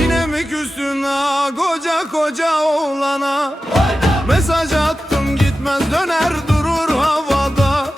Yine mi küstün ha koca koca oğlana? Mesaj attım gitmez döner durur havada.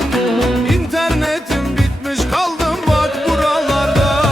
İnternetim bitmiş kaldım bak buralarda.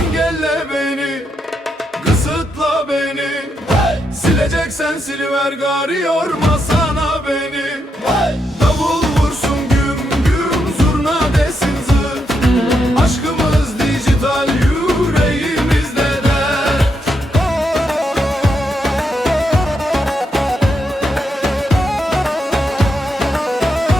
Engelle beni kısıtla beni. Sileceksen siliver gari yormasa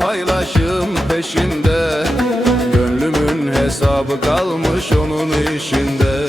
paylaşım peşinde. Gönlümün hesabı kalmış onun işinde.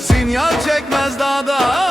Sinyal çekmez daha da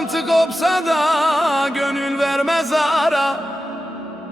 Bağlantı kopsa da Gönül vermez ara.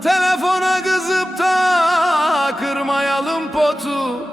Telefona kızıp da Kırmayalım potu.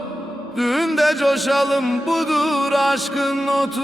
Düğünde coşalım budur aşkın notu.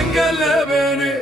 Engelle beni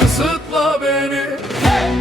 Kısıtla beni.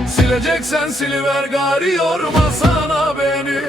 Sileceksen siliver gari yorma sana beni